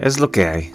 Es lo que hay.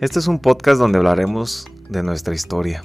Este es un podcast donde hablaremos de nuestra historia.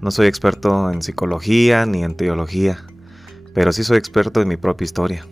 No soy experto en psicología ni en teología, pero sí soy experto en mi propia historia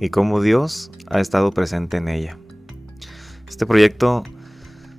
y cómo Dios ha estado presente en ella. Este proyecto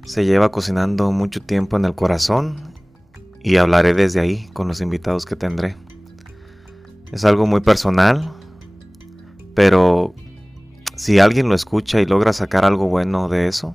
se lleva cocinando mucho tiempo en el corazón y hablaré desde ahí con los invitados que tendré. Es algo muy personal, pero si alguien lo escucha y logra sacar algo bueno de eso,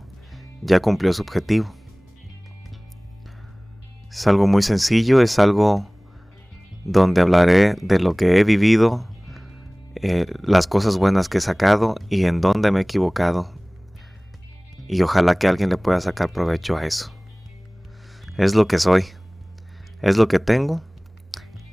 ya cumplió su objetivo. Es algo muy sencillo, es algo donde hablaré de lo que he vivido, eh, las cosas buenas que he sacado y en dónde me he equivocado. Y ojalá que alguien le pueda sacar provecho a eso. Es lo que soy, es lo que tengo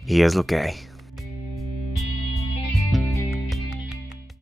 y es lo que hay.